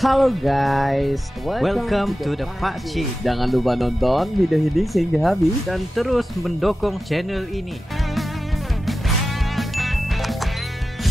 Halo guys, Welcome to the Pakcik. Jangan lupa nonton video ini sehingga habis. dan terus mendukung channel ini.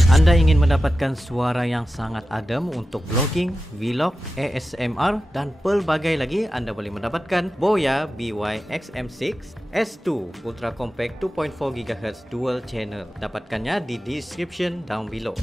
Anda ingin mendapatkan suara yang sangat adem untuk vlogging, vlog, ASMR dan pelbagai lagi Anda boleh mendapatkan Boya BY-XM6 S2 Ultra Compact 2.4 GHz Dual Channel. Dapatkannya di description down below.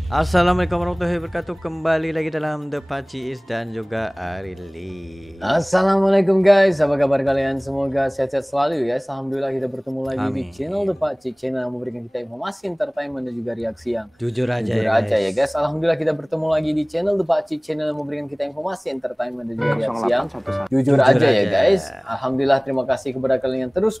Assalamualaikum warahmatullahi wabarakatuh. Kembali lagi dalam The Pacis dan juga Arili. Assalamualaikum guys, apa kabar kalian? Semoga sehat-sehat selalu ya. Alhamdulillah kita bertemu lagi Amin. di channel The Pakcik, channel yang memberikan kita informasi, entertainment dan juga reaksi yang Jujur aja jujur ya aja guys. ya guys. Alhamdulillah kita bertemu lagi di channel The Pakcik, channel yang memberikan kita informasi, entertainment dan juga reaksi yang jujur, Jujur aja, ya aja. guys. Alhamdulillah terima kasih kepada kalian yang terus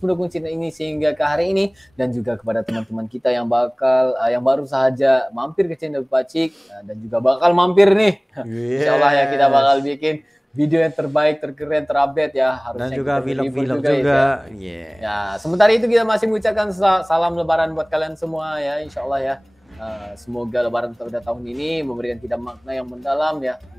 mendukung channel ini sehingga ke hari ini dan juga kepada teman-teman kita yang bakal uh, yang baru saja mampir ke channel Pacik uh, dan juga bakal mampir nih. Insya Allah ya kita bakal bikin video yang terbaik, terkeren, terupdate ya. Harusnya dan juga hibur vlog-vlog ya, juga. ya. Yeah. Ya, sementara itu kita masih mengucapkan salam lebaran buat kalian semua ya, insya Allah ya. Uh, semoga lebaran pada tahun ini memberikan kita makna yang mendalam ya di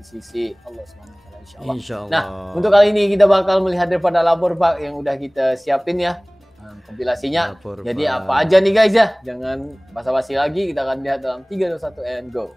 sisi Allah Subhanahu wa taala insya Allah. Insya Allah. Nah, untuk kali ini kita bakal melihat daripada labor Pak yang udah kita siapin ya. Nah, kompilasinya. Lapor, Jadi Pak. apa aja nih guys ya? Jangan basa-basi lagi, kita akan lihat dalam 3 2 1 and go.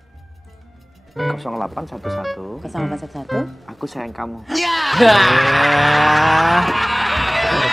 0811 0811 aku sayang kamu Ya. Selamat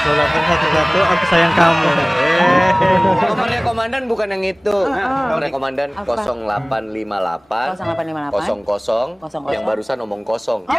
satu satu. Aku sayang kamu. Eh. Nomornya komandan bukan yang itu. Nomornya komandan Apa? 0858 0858 00 yang barusan ngomong kosong.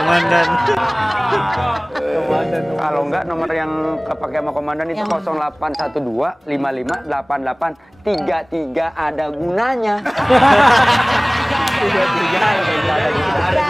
Komandan. Kalau enggak nomor yang kepake sama komandan itu Yang 0812 55 88 33 ada gunanya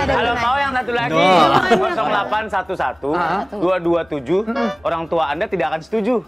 Kalau Mau yang satu lagi No. 0811 227 orang tua Anda tidak akan setuju.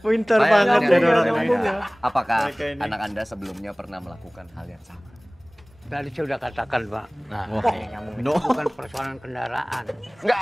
Pintar Bayangkan banget ya orang ini. Apakah Mereka ini. anak Anda sebelumnya pernah melakukan hal yang sama? Tadi saya udah katakan, Pak. Nah, Wah. kayak nyambung itu No. bukan persoalan kendaraan. enggak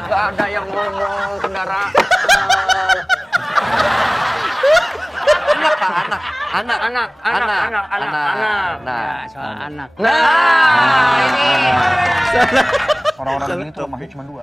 enggak ada yang ngomong kendaraan Anak, Pak, anak. Anak, anak anak anak anak anak Nah, soal anak. nah ini Orang-orang begini tuh rumahnya cuma dua.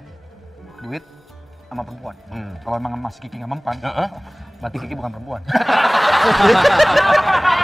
Duit sama perempuan. Kalau emang masih Kiki nggak mempan, berarti Kiki bukan perempuan.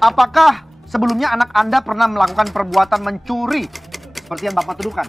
Apakah sebelumnya anak Anda pernah melakukan perbuatan mencuri? Seperti yang Bapak tuduhkan.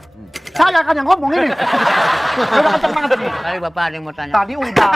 Saya kan yang ngomong ini. Udah kenceng banget ini. Kali Bapak ada yang mau tanya. Tadi udah.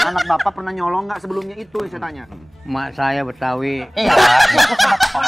anak Bapak pernah nyolong nggak sebelumnya itu yang saya tanya? Mak saya Betawi. Iya.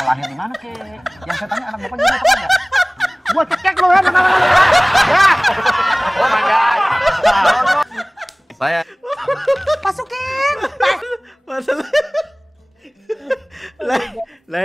Lahir di mana, Kek? Yang saya tanya anak Bapak apa enggak? Gua cekek lo ya, mana Ya. saya Masukin. Masalah.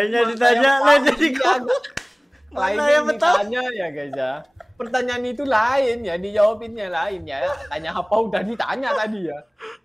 Lain- Lainnya ditanya, lainnya diganggu. Lain yang ditanya ya guys ya. Pertanyaan itu lain ya, dijawabinnya lain ya. Tanya apa udah ditanya tadi ya.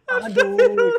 Aduh.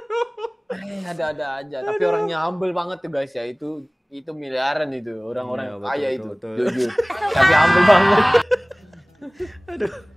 Eh, ada-ada aja. Tapi orangnya humble banget tuh guys ya. Itu itu miliaran itu orang-orang betul, kaya betul, itu betul. jujur. Tapi humble banget.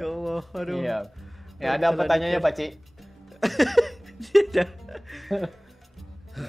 Ya Allah, aduh. Iya. Ya ada pertanyaannya. Pak Ci. Tidak.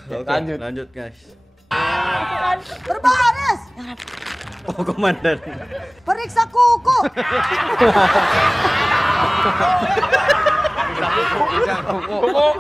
Oke, Lanjut. lanjut guys. Berbaris. Oh, komandan. Periksa kuku.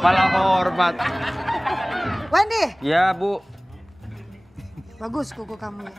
malah hormat Wendy. ya bu Bagus kuku kamu ya.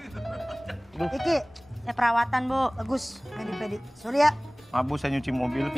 Iki. Saya perawatan, Bu. Bagus. Pedi-pedi. Surya. Maaf Bu, saya nyuci mobil.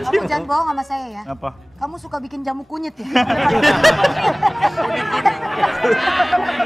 Kamu jangan bohong sama saya ya. Apa? Kamu suka bikin jamu kunyit ya?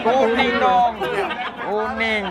kuning dong kuning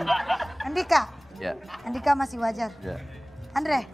Andika. ya, Andika masih wajar. ya. Andre.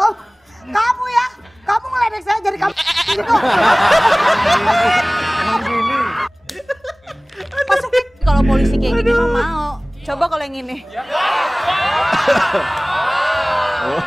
Oh, kamu ya? Ngeledek saya jadi kamu gitu. Masukin. Kalau polisi kayak gini mah mau. Coba kalau yang ini.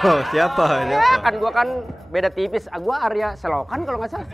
Oh, siapa? Ya, Siapa? kan gua kan beda tipis. Ah, Gua Arya Selokan kalau nggak salah.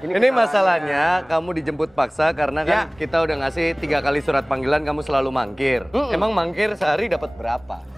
Ini masalahnya kamu dijemput paksa karena kan Ya. kita udah ngasih tiga kali surat panggilan kamu selalu mangkir. Emang mangkir sehari dapat berapa?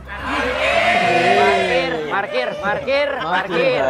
Markir, markir, markir.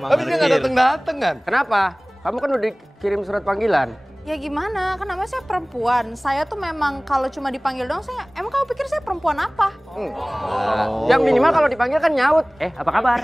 Tapi dia nggak datang datang kan? Kenapa? Kamu kan udah dikirim surat panggilan. Ya gimana? Kan namanya saya perempuan. Saya tuh memang kalau cuma dipanggil doang saya emang kamu pikir saya perempuan apa? Yang minimal kalau dipanggil kan nyaut. Eh, apa kabar?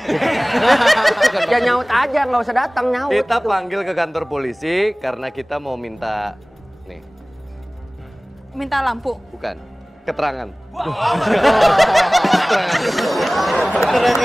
ya nyaut aja, nggak usah datang nyaut. Kita panggil ke kantor polisi karena kita mau minta nih, Minta lampu. bukan keterangan.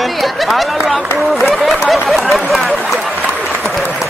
Ya. Kalau lu aku gede baru keterangan.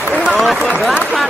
Ini mah masuk delapan.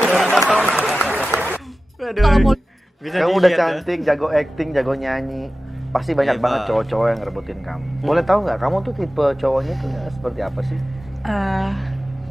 Kalau mau Bisa Kamu udah ya. cantik, jago acting, jago nyanyi. Pasti banyak Hebat. banget cowok-cowok yang ngerebutin kamu. Boleh tahu nggak, kamu tuh tipe cowoknya tuh seperti apa sih? Eh,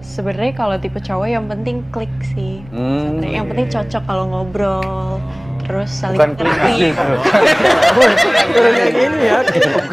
sebenarnya kalau tipe cowok yang penting klik sih. Hmm. Sebenarnya Yang penting cocok kalau ngobrol, terus saling Bukan klik ngerti.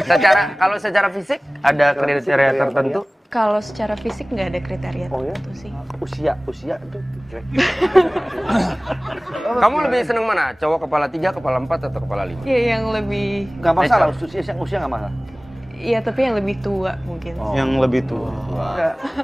Secara kalau secara fisik ada kriteria tertentu. Kalau secara fisik nggak ada kriteria Oh ya? tertentu sih. Usia, usia tuh. Kamu lebih seneng mana? Cowok kepala tiga, kepala empat, atau kepala lima? Ya yang lebih, Gak masalah, usia, usia nggak masalah. ya tapi yang lebih tua mungkin. Yang lebih tua.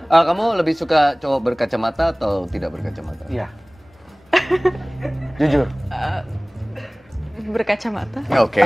Ah, kamu lebih suka cowok berkacamata atau tidak berkacamata? Iya. Jujur. Berkacamata. Oke.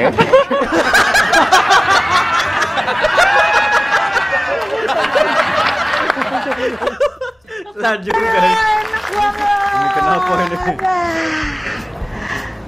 Lanjut guys. Ini kenapa ini?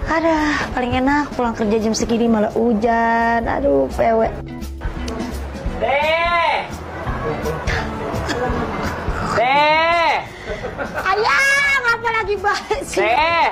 Ada paling enak pulang kerja jam segini malah hujan. Aduh, pewe. Deh! Deh! Ayah, ngapa lagi bahas? Teh!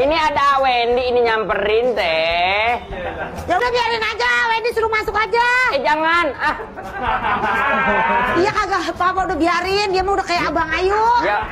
Ini ada Wendy ini nyamperin, Teh. Ya udah biarin aja, Wendy suruh masuk aja. Eh jangan. Ah, Iya kagak apa-apa udah biarin, dia mah udah kayak Abang Ayu. ya.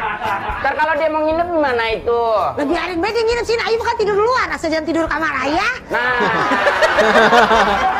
Ntar kalau dia mau nginep gimana itu? Udah biarin baik dia nginep sini, Ayu kan tidur duluan, asal jangan tidur kamar ayah. Nah.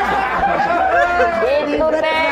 itu teh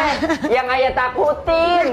yang ayah takutin.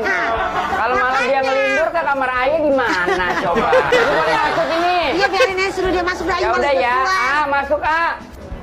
Kalau malah dia ngelindur ke kamar ayah gimana coba? Lu boleh masuk ini. Iya biarin aja suruh dia masuk dah, Ya udah ya, ah masuk ah.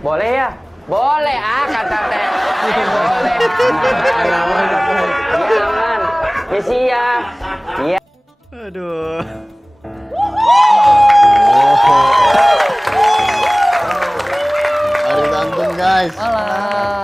Boleh ya? Boleh ah kata teh. Eh, boleh. Jangan. Misi ya. Iya. Aduh. Hari ganteng guys. ya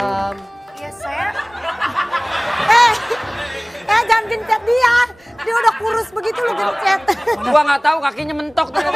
dia. Dia udah kurus begitu lu gencet. Gua nggak tahu kakinya mentok tadi.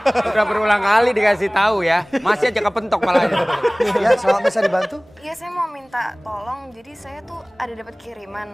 Udah berulang kali dikasih tahu ya, masih aja kepentok palanya. Ya, selamat bisa dibantu. Iya saya mau minta tolong. Jadi saya tuh ada dapat kiriman.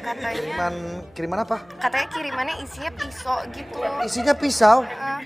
Katanya Kiriman, kiriman apa? katanya kirimannya isinya pisau gitu. Isinya pisau. Eh,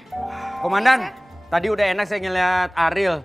Komandan, tadi udah enak saya ngeliat Ariel.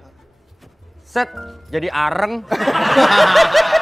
Set, jadi areng.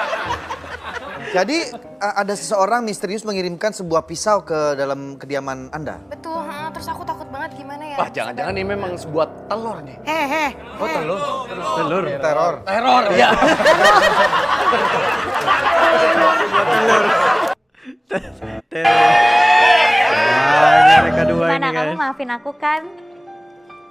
Jadi ada seseorang misterius mengirimkan sebuah pisau ke dalam kediaman Anda. betul. heeh. terus aku takut banget gimana ya. Wah, jangan-jangan ini memang sebuah telur nih. Eh, eh. Oh, telur. Telur. Teror. Teror, ya. Wah, ini hari kedua ini Gimana kamu maafin aku kan?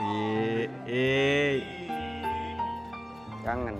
Ih, ih. Jangan.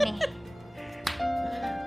Nih.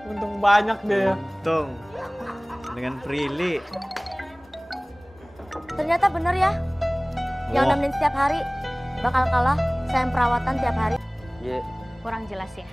Untung banyak deh. Tung. Dengan Prilly. Ternyata bener ya. Yang Wah. nemenin setiap hari bakal kalah sayang perawatan tiap hari. Iya. Kurang jelas ya.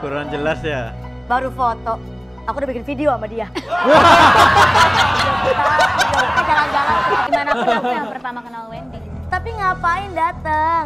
Kurang jelas ya. Baru foto. Aku udah bikin video sama dia. Jangan-jangan gimana pun aku yang pertama kenal Wendy. Tapi ngapain datang?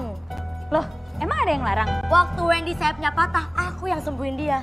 Loh, emang ada yang larang? Waktu Wendy sayapnya patah, aku yang sembuhin dia.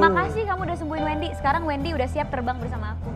Makasih kamu udah sembuhin Wendy. Sekarang Wendy udah siap terbang bersama aku.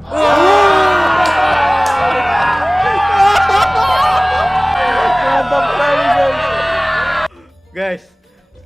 Guys,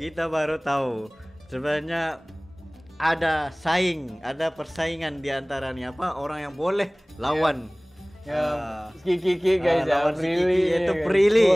kita baru tahu sebenarnya ada saing, ada persaingan di antaranya apa orang yang boleh lawan. Ya, Ah. Kiki Kiki guys Ah, ya, lawan si Prilly. Guys. Prilly.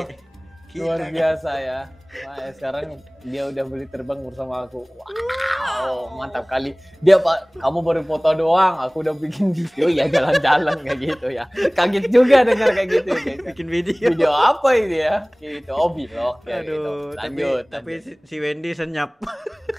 Luar biasa ya. Wah, ya, sekarang dia udah beli terbang bersama aku. Wow, mantap kali. Dia Pak, kamu baru foto doang, aku udah bikin video ya jalan-jalan kayak gitu ya. Kaget juga dengar kayak gitu guys. Bikin video. Video apa ini ya? Gitu. Oh, vlog ya gitu. Aduh, tapi Lanjut. tapi si, si Wendy senyap.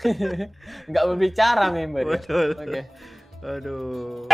nggak berbicara member. ya? Betul. Oke. Aduh.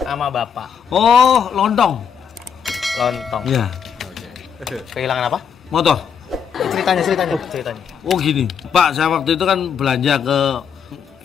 Sama bapak. Oh, lontong. Lontong. Ya, Kehilangan apa? Motor. Ceritanya, ceritanya, ceritanya. Oh gini, Pak, saya waktu itu kan belanja ke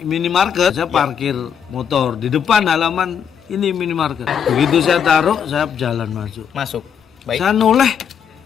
minimarket, saya parkir motor di depan halaman ini minimarket. Begitu saya taruh, saya jalan masuk. Masuk. Baik. Saya noleh,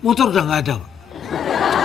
motor udah nggak ada, Pak.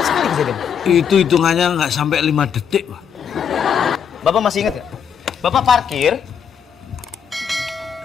Sekali kejadian. Itu hitungannya nggak sampai lima detik, Pak. Bapak masih ingat nggak? Bapak parkir.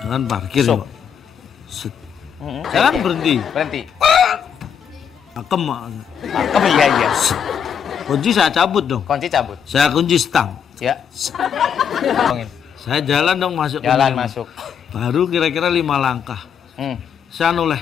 Jangan parkir, Sok. Pak. Set. Saya kan berhenti. Berhenti. Akem, Pak. Kamu iya iya. Kunci saya cabut dong. Kunci cabut. Saya kunci stang. Ya. Tolongin. Saya jalan dong masuk. Jalan masuk. Baru kira-kira lima langkah. Hmm. Saya noleh.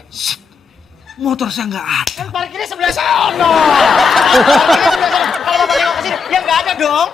Motor saya nggak ada. Parkirnya sebelah sana. Parkirnya sebelah sana. Kalau bapak nengok ke sini, ya nggak ada dong.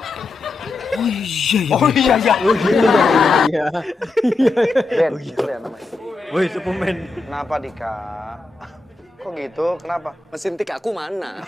Oh iya ya. Oh iya iya. Iya. Ben, lihat namanya. Woi, Superman. Kenapa Dika? Kok gitu? Kenapa? Mesin tik aku mana?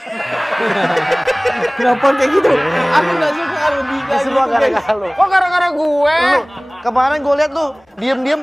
Kenapa kayak gitu? Aku nggak suka kalau Dika Ini semua gitu, guys. gara-gara lu. Kok gara-gara gue? Lu, kemarin gue lihat lu diem-diem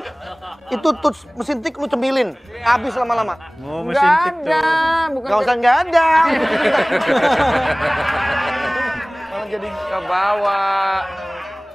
itu touch mesin tik lu cemilin. Habis lama-lama. Oh, mesin tik tuh. ada. Bukan Gak usah nggak ada. Malah jadi ke bawah.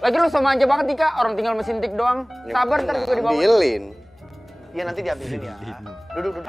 Lagi lu sama aja banget Dika, orang tinggal mesin tik doang. Sabar ntar juga di bawah. Ambilin. Iya nanti dihabisin ya. Duduk duduk.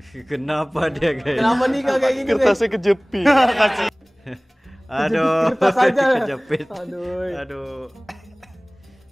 Kenapa dia guys? Kenapa Dika kayak gini? Kertasnya kejepit. Aduh. kertas aja. Kejepit. Aduh. Aduh.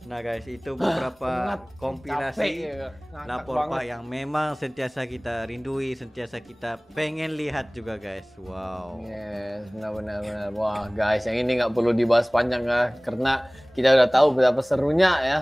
Nah guys, itu beberapa kompilasi ya, lapor. Pak yang memang sentiasa kita rindui, sentiasa kita pengen lihat juga guys. Wow. Yes, benar-benar benar. Wah, guys, yang ini nggak perlu dibahas panjang ya, karena kita udah tahu betapa serunya ya.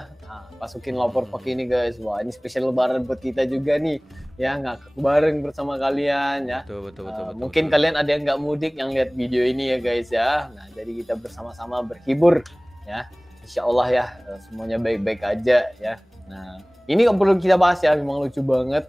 Masukin lapor pakai ini guys. Wah, ini spesial lebaran buat kita juga nih. Ya, nggak bareng bersama kalian ya. Betul betul betul. Uh, betul, mungkin betul. kalian ada yang nggak mudik yang lihat video ini ya guys ya. Nah, jadi kita bersama-sama berhibur ya. Insya Allah ya uh, semuanya baik-baik aja ya. Nah, ini perlu kita bahas ya, memang lucu banget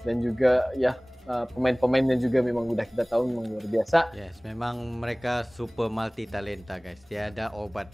dan juga ya uh, pemain-pemainnya juga memang udah kita tahu memang luar biasa. Yes, memang mereka super multi talenta guys. Tiada obat.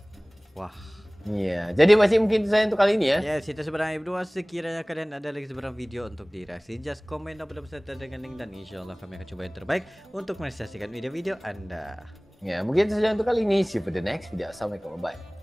Wah. Iya, jadi masih mungkin itu saya untuk kali ini ya. Yes, itu sebenarnya berdua sekiranya kalian ada lagi sebenarnya video untuk direaksi just komen dan beserta dengan link dan insya Allah kami akan coba yang terbaik untuk merealisasikan video-video anda. Ya, mungkin itu saja untuk kali ini. See you for the next video. Assalamualaikum. Bye.